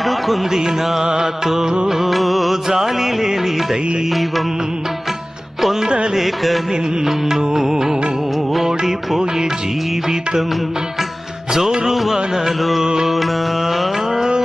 ఆడుకుంది నాతో జాలి లేని దైవం పొందలేక నిన్ను ఓడిపోయే జీవితం. జోరువనలోన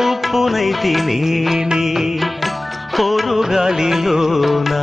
ఉప్పునైతి నేనే పొరుగాలిలోన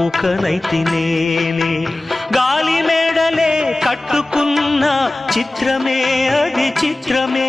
ఊకనైతి నేనే గాలి మేడలే కట్టుకున్న చిత్రమే అది చిత్రమే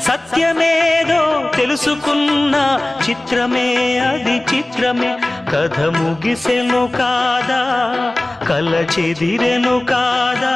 సత్యమే తెలుసుకున్న చిత్రమే అది చిత్రమే. కథ ముగిసెను కాదా కల చెదిరెను కాదా.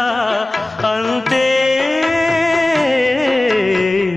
అంతే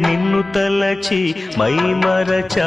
నిన్ను తలచి మైమరచ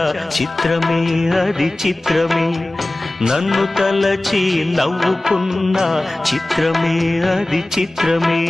చిత్రమే అది చిత్రమే. నన్ను తలచి నవ్వుకున్న చిత్రమే అది చిత్రమే.